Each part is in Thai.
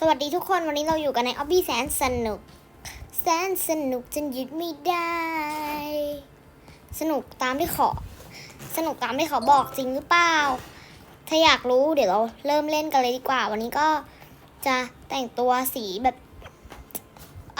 สวัสดีทุกคนวันนี้เราอยู่กันในออบบี้แสนสนุก แสนสนุกจนหยุดไม่ได้ สนุกตามที่ขอ สนุกตามที่เขาบอกจริงหรือเปล่า ถ้าอยากรู้เดี๋ยวเราเริ่มเล่นกันเลยดีกว่า วันนี้ก็จะแต่งตัวสีแบบ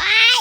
อ้าย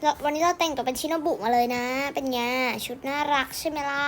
แล้ววันนี้เราแต่งตัวเป็นชิโนบุมาเลยนะ เป็นไงชุดน่ารักใช่ไหมล่ะ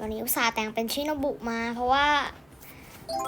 วันนี้อุตส่าห์แต่งเป็นชิโนบุมา เพราะว่า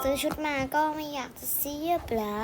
ซื้อชุดมาก็ไม่อยากจะเสียเปล่า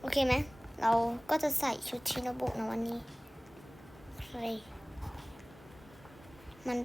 โอเคไหมเราก็จะใส่ชุดชิโนบุในวันนี้ใครมัน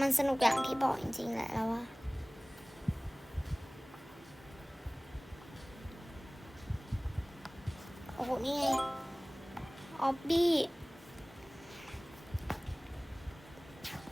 มันสนุกอย่างที่บอกจริงๆแหละแล้วว่าโอ้โหนี่ไงออบบี้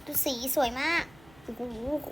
ดูสีสวยมากโอ้โหโอ้โ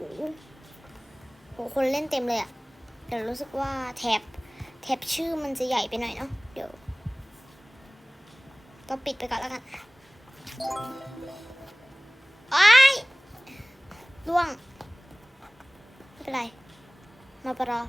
หคนเล่นเต็มเลยอะเดี๋ยวรู้สึกว่าแท็บแท็บชื่อมันจะใหญ่ไปหน่อยเนาะเดี๋ยวก็ปิดไปก่อนแล้วกันไอ้ยล่วง ไม่เป็นไร มาปรอ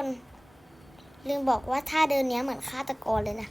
คนลืมบอกว่าท่าเดินเนี้ยเหมือนฆาตกรเลยนะ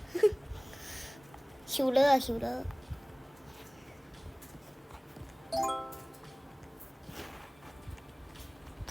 คิวเลอร์ คิวเลอร์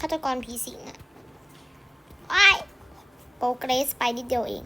ฆาตกรผีสิงอะไอ้ยโปรเกรสไปนิดเดียวเอง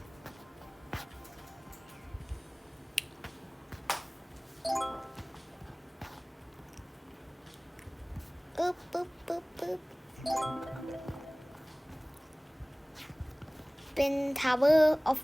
เป็น Tower of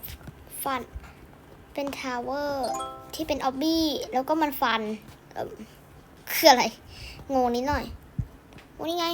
Fun เป็น Tower ที่เป็นออบบี้ แล้วก็มันฟันคืออะไร งงนิดหน่อยโอ้นี่ไง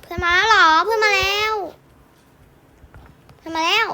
เพื่อนมาแล้วหรอ เพื่อนมาแล้ว เพื่อนมาแล้ว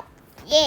เย่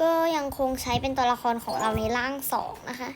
ก็ยังคงใช้เป็นตัวละครของเราในร่างสองนะคะ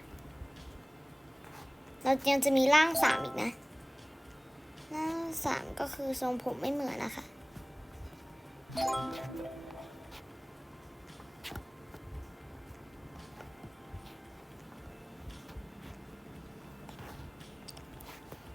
เรายังจะมีร่างสามอีกนะ หน้าสามก็คือทรงผมไม่เหมือนนะคะ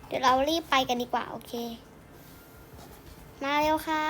เดี๋ยวเรารีบไปกันดีกว่า โอเค มาเร็วค่ะ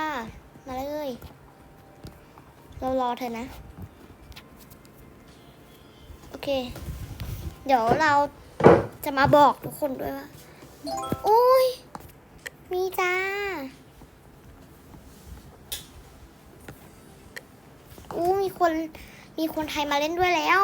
มาเลย เรารอเธอนะ โอเค เดี๋ยวเราจะมาบอกทุกคนด้วยว่าอุ้ย มีจ้า อู้มีคน มีคนไทยมาเล่นด้วยแล้ว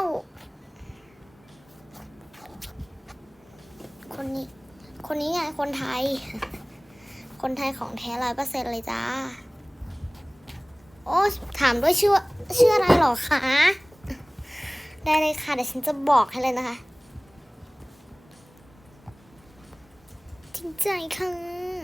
คนนี้ คนนี้ไง คนไทย คนไทยของแท้ร้อยเปอร์เซ็นต์เลยจ้า โอ้ถามด้วยชื่อ ชื่ออะไรหรอคะ ได้เลยค่ะ เดี๋ยวฉันจะบอกให้เลยนะคะ จริงใจค่ะ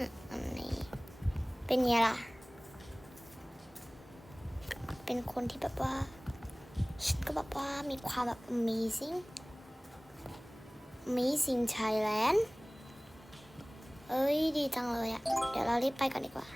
เป็นไงล่ะ เป็นคนที่แบบว่าฉันก็แบบว่ามีความแบบ amazing amazing Thailand เอ้ย ดีจังเลยอะเดี๋ยวเรารีบไปก่อนดีกว่า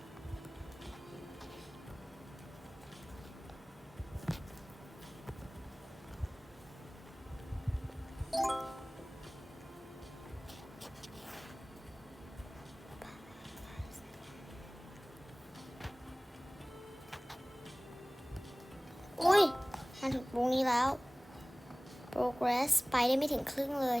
progress ไปได้ไม่ถึงครึ่งเลย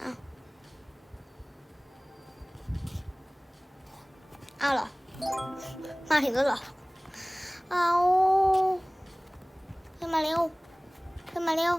เอาเอาเหรอ มาถึงแล้วเหรอ เอาขึ้นมาเร็ว ขึ้นมาเร็ว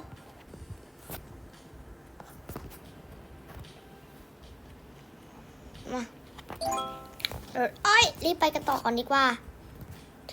มาเออเอ้ยรีบไปกันต่อก่อนดีกว่า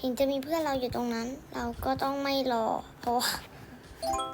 ถึงจะมีเพื่อนเราอยู่ตรงนั้น เราก็ต้องไม่รอ เพราะ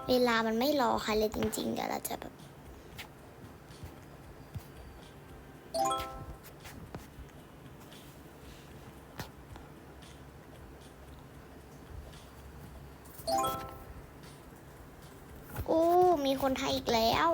เวลามันไม่รอใครเลยจริง ๆ เดี๋ยวเราจะแบบอู้มีคนไทยอีกแล้ว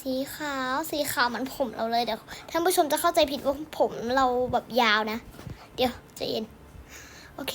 สีขาวสีขาวมันผมเราเลยเดี๋ยวท่านผู้ชมจะเข้าใจผิดว่าผมเราแบบยาวนะ เดี๋ยวจะเย็น อเค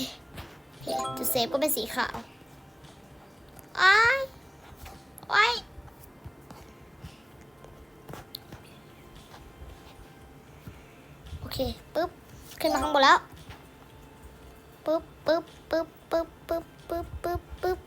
โอเค จุดเซฟก็เป็นสีขาวอ้ายอ้ยโอเคปึ๊บ ขึ้นมาข้างบนแล้วปึ๊บปึ๊บปึ๊บปึ๊บปึ๊บปึ๊บปึ๊บปึ๊บ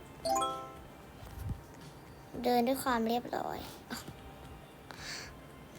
เดินด้วยความเรียบร้อย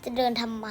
จะเดินทำไม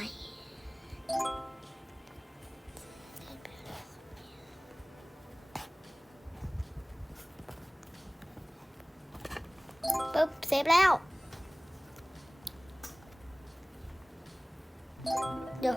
เดี๋ยว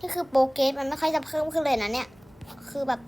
นี่คือโปรเกสมันไม่ค่อยจะเพิ่มขึ้นเลยนะเนี่ย คือแบบ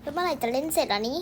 เมื่อไหร่จะเล่นเสร็จอะนี้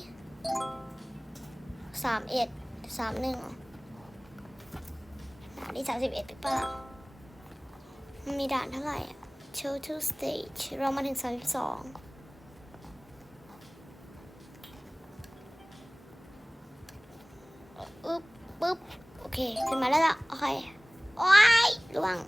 สามเอ็ดสามหนึ่งด่านที่สามสิบเอ็ดหรือเปล่ามันมีด่านเท่าไหร่อะ show to stage เรามาถึงสามสิบสองอึ๊บปึ๊บ โอเค ขึ้นมาแล้วล่ะ โอเค โอ้ยระวัง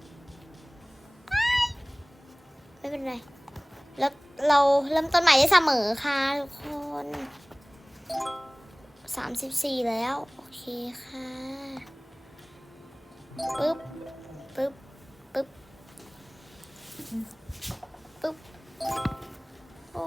ไม่เป็นไร แล้วเราเริ่มต้นใหม่ได้เสมอค่ะทุกคนสามสิบสี่แล้ว โอเคค่ะปึ๊บปึ๊บปึ๊บปึ๊บโอ้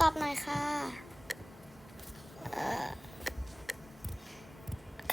ตอบหน่อยค่ะเอ่อ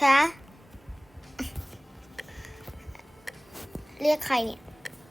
คะเรียกใครเนี่ย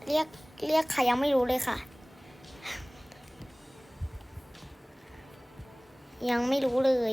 เรียก เรียกใครยังไม่รู้เลยค่ะ ยังไม่รู้เลย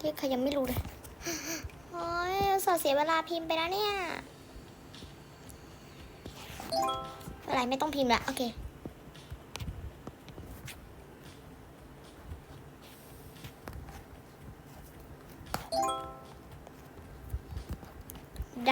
เรียกใครยังไม่รู้เลย โอ้ยสอดเสียเวลาพิมพ์ไปแล้วเนี่ยอะไรไม่ต้องพิมพ์ละโอเค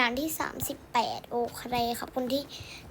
านที่ 38 โอเคขอบคุณที่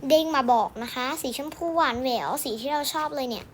เด้งมาบอกนะคะ สีชมพูหวานแหววสีที่เราชอบเลยเนี่ย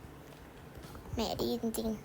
แหมดีจริงๆ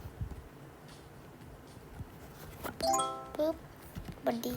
ปึ๊บบอดี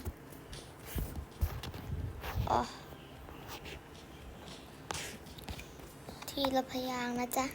อ๋อทีละพยางนะจ๊ะ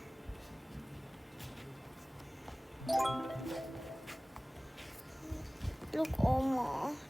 ลูกโอหมอ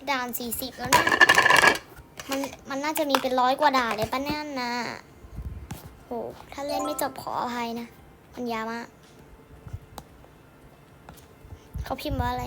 ด่าน40แล้วนี่ย มันมันน่าจะมีเป็นร้อยกว่าด่านเลยปะเนี่ยนะโหถ้าเล่นไม่จบขออภัยนะ มันยาวมากเขาพิมพ์ว่าอะไร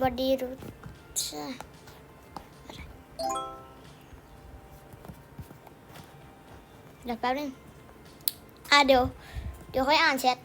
บอดีรู้ใช่อะไรเดี๋ยวแป๊บนึงอะเดี๋ยว เดี๋ยวค่อยอ่านแชท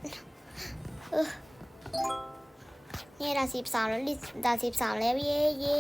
เออนี่ด่านสิบสามแล้วดิด่านสิบสามแล้วเย่เย่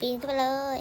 ปีนขึ้นไปเลย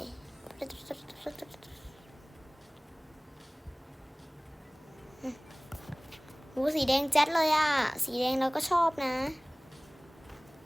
หูสีแดงแจ๊ดเลยอะสีแดงเราก็ชอบนะ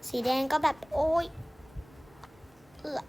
สีแดงก็แบบโอ้ย เออ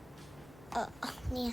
เออเนี่ย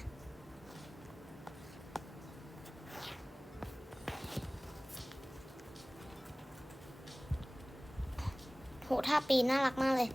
โหท่าปีนน่ารักมากเลย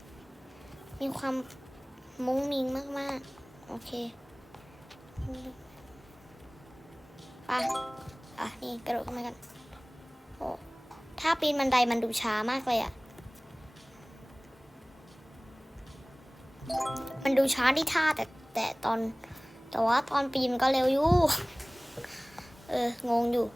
มีความมุ้งมิงมากๆ โอเคไปอะ นี่กระโดดขึ้นมากันโอ้ท่าปีนบันไดมันดูช้ามากเลยอะมันดูช้าที่ท่าแต่แต่ตอน แต่ว่าตอนปีนมันก็เร็วอยู่ เออ งงอยู่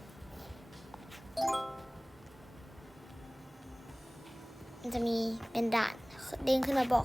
มันจะมีเป็นด่านเด้งขึ้นมาบอก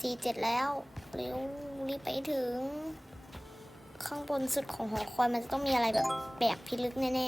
สี่เจ็ดแล้ว เร็วรีบไปถึง ข้างบนสุดของหอคอยมันจะต้องมีอะไรแบบแปลกพิลึกแน่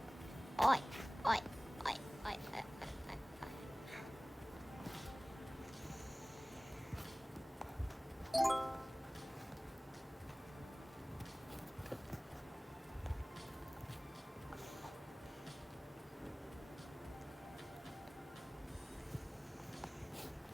ๆอ้อยอ้อยอ้อยอ้อยอ้อย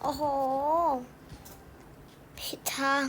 โอ้โห ผิดทาง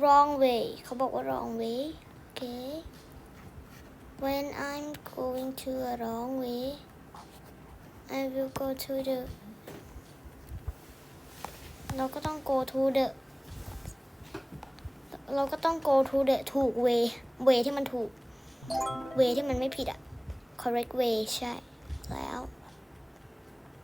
wrong way เขาบอกว่า wrong way โอเค when I'm going to a wrong way I will go to the เราก็ต้อง go to the เราก็ต้อง go to the ถูก way way ที่มันถูก way ที่มันไม่ผิดอะ correct way ใช่ แล้ว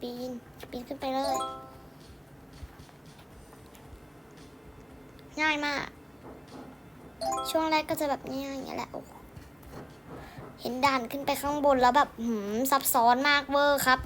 ปีน ปีนขึ้นไปเลย ง่ายมาก ช่วงแรกก็จะแบบง่ายอย่างเงี้ยแหละโอ้เห็นด่านขึ้นไปข้างบนแล้วแบบหืมซับซ้อนมากเวอร์ครับ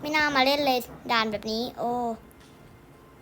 ไม่น่ามาเล่นเลยด่านแบบนี้ โอ้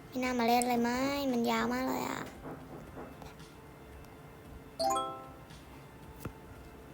ไม่น่ามาเล่นเลยไหมมันยาวมากเลยอะ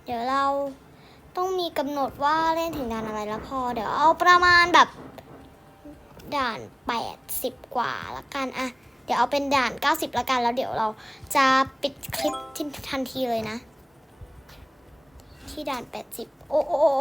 เดี๋ยวเราต้องมีกำหนดว่าเล่นถึงด่านอะไรแล้วพอ เดี๋ยวเอาประมาณแบบด่านแปดสิบกว่าละกันอะ เดี๋ยวเอาเป็นด่านเก้าสิบละกันแล้วเดี๋ยวเราจะปิดคลิปที่ทันทีเลยนะ ที่ด่านแปดสิบโอ้โอ้โอ้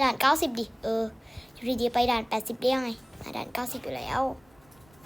ด่านเก้าสิบดิ เออ อยู่ดีๆไปด่านแปดสิบได้ยังไงด่านเก้าสิบอยู่แล้ว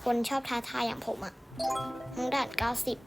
คนชอบท้าทายอย่างผมอะทั้งด่านเก้าสิบ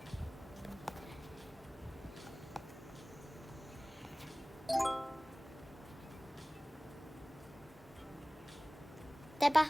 ได้ปะ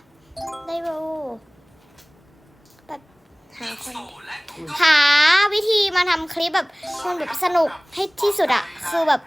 ได้รูแบบ หาคนหาวิธีมาทำคลิปแบบมันแบบสนุกให้ที่สุดอะคือแบบ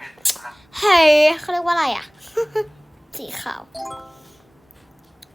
เฮ้ยเขาเรียกว่าอะไรอะสีขาว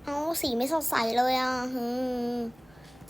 เอาสีไม่สดใสเลยอะ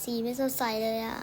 สีไม่สดใสเลยอะ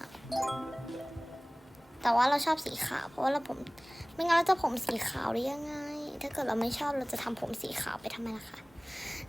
แต่ว่าเราชอบสีขาว เพราะว่าเราผม ไม่งั้นเราจะผมสีขาวได้ยังไง ถ้าเกิดเราไม่ชอบเราจะทำผมสีขาวไปทำไมล่ะคะ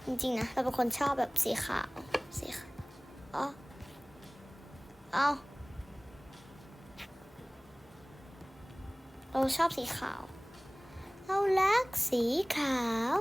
จริงๆนะเราเป็นคนชอบแบบสีขาวสีขาวอ๋อ เอาเราชอบสีขาว เรารักสีขาว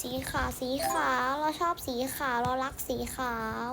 สีขาว สีขาว เราชอบสีขาว เรารักสีขาว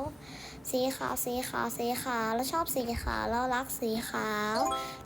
สีขาว สีขาว สีขาว เราชอบสีขาว เรารักสีขาว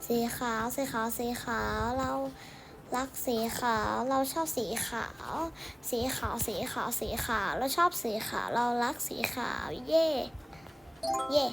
สีขาว สีขาว สีขาว เรา รักสีขาวเราชอบสีขาว สีขาวสีขาวสีขาวเราชอบสีขาวเรารักสีขาวเย่เย่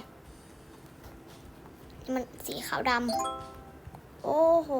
มันสีขาวดำโอ้โห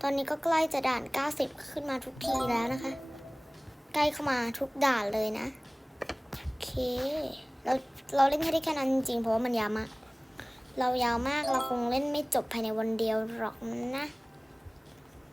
ตอนนี้ก็ใกล้จะด่าน 90 ขึ้นมาทุกทีแล้วนะคะ ใกล้เข้ามาทุกด่านเลยนะ โอเค เราเราเล่นให้ได้แค่นั้นจริงๆเพราะว่ามันยาวมาก เรายาวมากเราคงเล่นไม่จบภายในวันเดียวหรอกนะ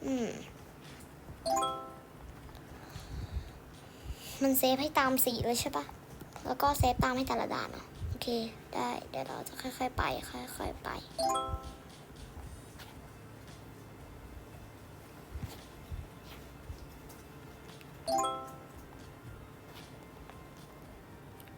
อืม มันเซฟให้ตามสีเลยใช่ปะแล้วก็เซฟตามให้แต่ละด่านเนาะโอเค ได้เดี๋ยวเราจะค่อย ๆ ไป ค่อย ๆ ไป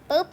ปึ๊บ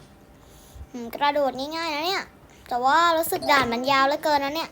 กระโดดง่ายๆนะเนี่ย แต่ว่ารู้สึกด่านมันยาวเหลือเกินนะเนี่ย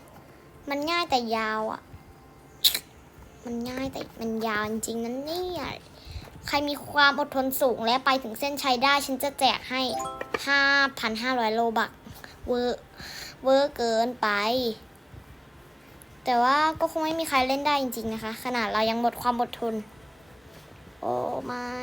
มันง่ายแต่ยาวอะ่ะ มันง่ายแต่มันยาวจริงๆนั้นเนี่ยใครมีความอดทนสูงและไปถึงเส้นชัยได้ฉันจะแจกให้ 5,500 โลบักเวอร์เวอร์เกินไป แต่ว่าก็คงไม่มีใครเล่นได้จริงๆนะคะ ขนาดเรายังหมดความอดทน โอ้ไม่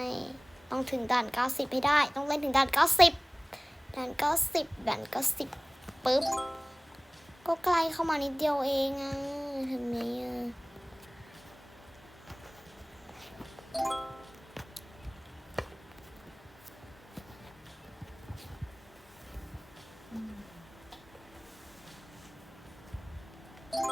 ต้องถึงด่าน 90 ให้ได้ ต้องเล่นถึงด่าน 90 ด่าน 90 ด่าน 90 ปึ๊บ ก็ใกล้เข้ามานิดเดียวเองอะทำไมอะ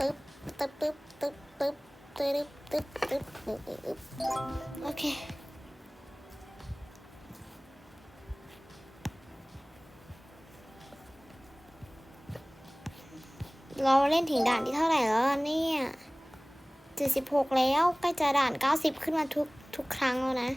ตึ๊บตึ๊บตึ๊บตึ๊บตึ๊บตึ๊บตึ๊บตึ๊บตึ๊บโอเคเราเล่นถึงด่านที่เท่าไหร่แล้วเนี่ยเจ็ดสิบหกแล้วใกล้จะด่านเก้าสิบขึ้นมาทุกทุกครั้งแล้วนะ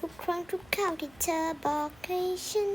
ทุกครั้งทุกคราวที่เธอบอกให้ฉัน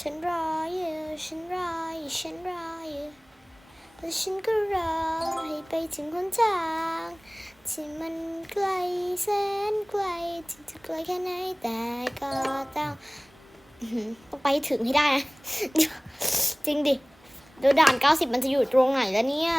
ฉันรออยู่ ฉันรออยู่ ฉันรออยู่ แล้วฉันก็รอให้ไปถึงหนทางที่มันไกลแสนไกลถึงจะไกลแค่ไหนแต่ก็ต้องต้องไปถึงให้ได้นะ จริงดิดี๋ยวด่าน 90 มันจะอยู่ตรงไหนแล้วเนี่ย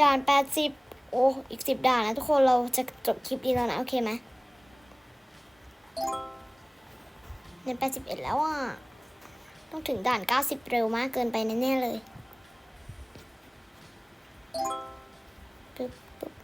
ด่าน 80 โอ้ อีกสิบด่านนะทุกคนเราจะจบคลิปนี้แล้วนะ โอเคไหม เดือนแปดสิบเอ็ดแล้วอะ ต้องถึงด่านเก้าสิบเร็วมากเกินไปแน่ๆเลยปึ๊บปึ๊บ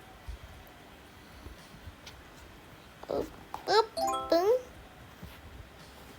ปึ๊บปึ๊บปึ้ง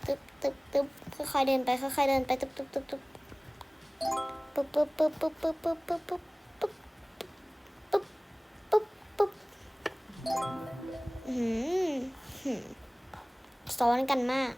ตึ๊บตึ๊บตึ๊บค่อยๆเดินไปค่อยๆเดินไปตึ๊บตึ๊บตึ๊บตึ๊บปึ๊บปึ๊บปึ๊บปึ๊บปึ๊บปึ๊บปึ๊บปึ๊บปุ๊บปุ๊บปึ๊บปึ๊บอืมซ้อนกันมาก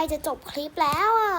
ล้จะจบคลิปแล้วอะ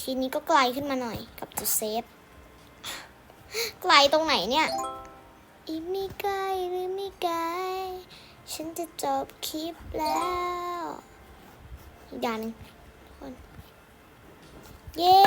ทีนี้ก็ไกลขึ้นมาหน่อยกับจุดเซฟ ไกลตรงไหนเนี่ย อีไม่ไกลหรือไม่ไกล ฉันจะจบคลิปแล้วอีกด่านหนึ่งคนเย้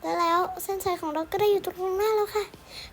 แล้วแล้วเส้นชัยของเราก็ได้อยู่ตรงหน้าแล้วค่ะ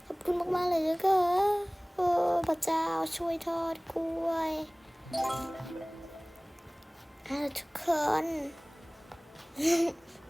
ขอบคุณมากๆเลยก็ โอ้พระเจ้าช่วยทอดกล้วยทุกคน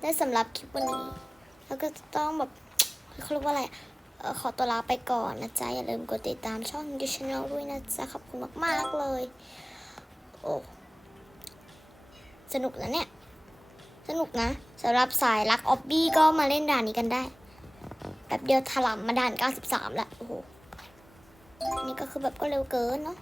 ได้สำหรับคลิปวันนี้ แล้วก็จะต้องแบบเขาเรียกว่าอะไรขอตัวลาไปก่อนนะจ๊ะ อย่าลืมกดติดตามช่อง y o u Channel ด้วยนะจ๊ะ ขอบคุณมาก ๆ เลย โอ้สนุกนะเนี่ย สนุกนะสำหรับสายรักออบบี้ก็มาเล่นด่านนี้กันได้แป๊บเดียวถล่มมาด่าน 93แล้วโอ้โห นนี้ก็คือแบบก็เร็วเกินเนาะ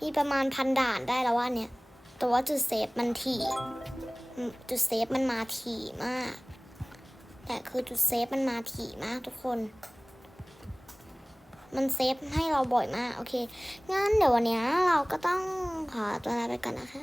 มีประมาณพันด่านได้แล้วว่าเนี่ย แต่ว่าจุดเซฟมันถี่ จุดเซฟมันมาถี่มาก แต่คือจุดเซฟมันมาถี่มากทุกคน มันเซฟให้เราบ่อยมาก โอเค งั้นเดี๋ยววันนี้เราก็ต้องขอตัวลาไปก่อนนะคะ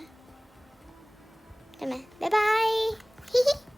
ใช่ไหมบ๊ายบาย